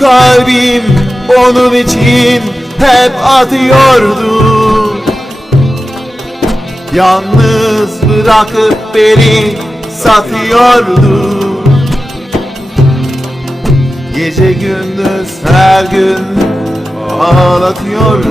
Kalbim onun için hep atıyordu. Yalnız bırakıp beni satıyordu. Gece gündüz her gün ağlatıyordu.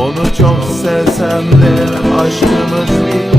Onu çok sevsem de aşkımız bitti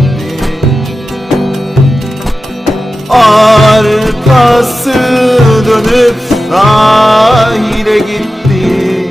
dönüp sahile gitti.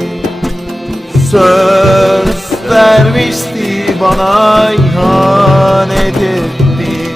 Söz vermişti bana ihanet etti.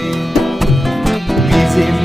Bizim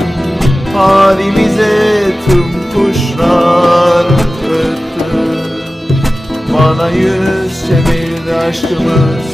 halimize tüm kuşlar öttü. Bana yüz çevirdi aşkımız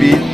bitti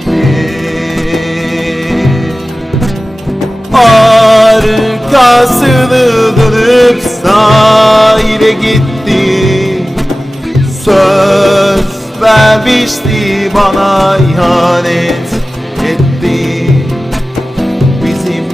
sahile gitti Söz vermişti bana ihanet etti. Bizim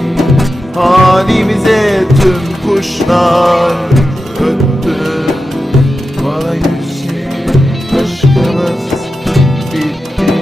halimize tüm kuşlar öttü. Bana yüz çevir aşkımız bitti.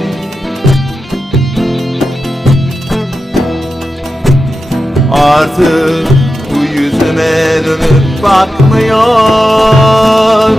Artık bu yüzüme dönüp bakmıyor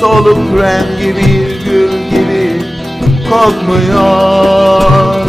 Soluk rengi bir gül gibi kokmuyor.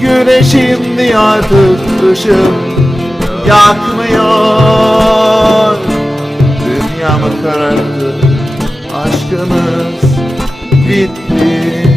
Güneşim diye artık ışık yakmıyor. Dünyamı kararttı aşkımız bitti.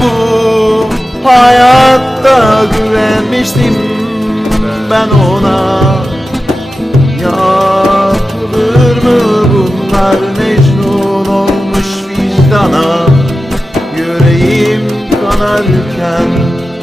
Bu hayatta güvenmiştim ben ona? Yapılır mı bunlar? Mecnun olmuş vicdana. Yüreğim kanarken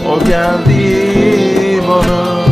o geldi bana.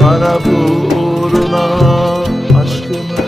Tarafı uğruna aşkımız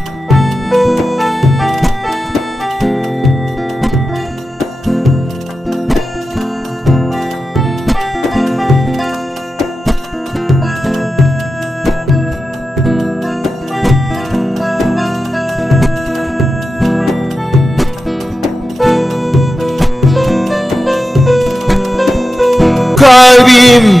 Kalbim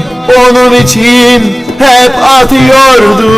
onun için hep atıyordu.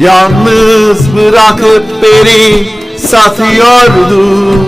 Yalnız bırakıp beni satıyordu.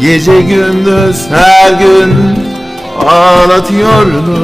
Gece gündüz her gün ağlatıyordu.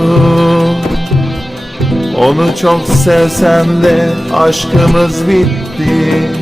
Onu çok sevsem de aşkımız bitti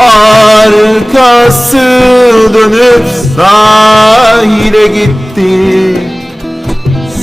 Arkası dönüp sahile gitti.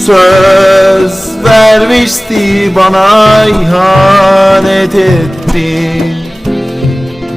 Söz vermişti bana ihanet etti.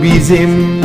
Bizim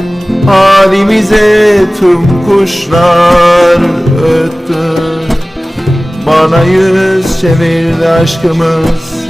halimize tüm kuşlar öttü. Bana yüz çevirdi aşkımız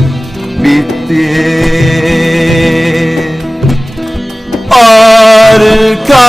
bitti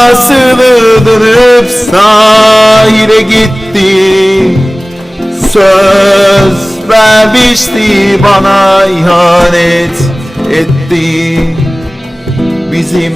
Arkasını dönüp sahile gitti. Söz vermişti bana ihanet etti. Bizim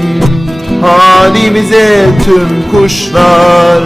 halimize tüm kuşlar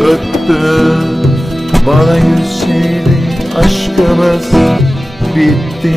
öttü. Bana yüz çevirdi aşkımız bitti.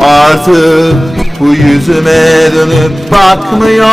Artık bu yüzüme dönüp bakmıyor.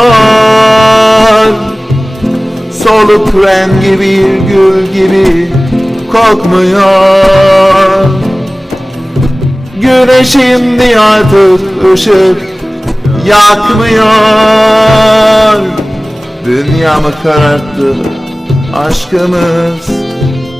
Soluk rengi bir gül gibi kokmuyor. Güneşim diye artık ışık yakmıyor. Dünyamı kararttı aşkımız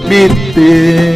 bitti.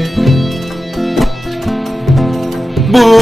Bu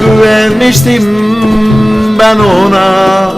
güvenmiştim ben ona.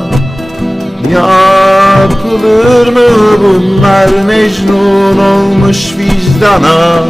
Yapılır mı bunlar? Mecnun olmuş vicdana.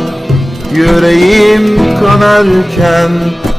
Yüreğim kanarken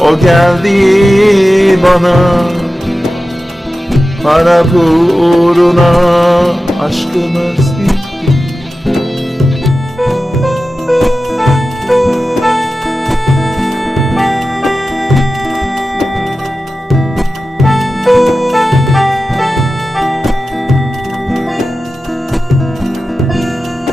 o geldi bana. Para pul uğruna aşkımız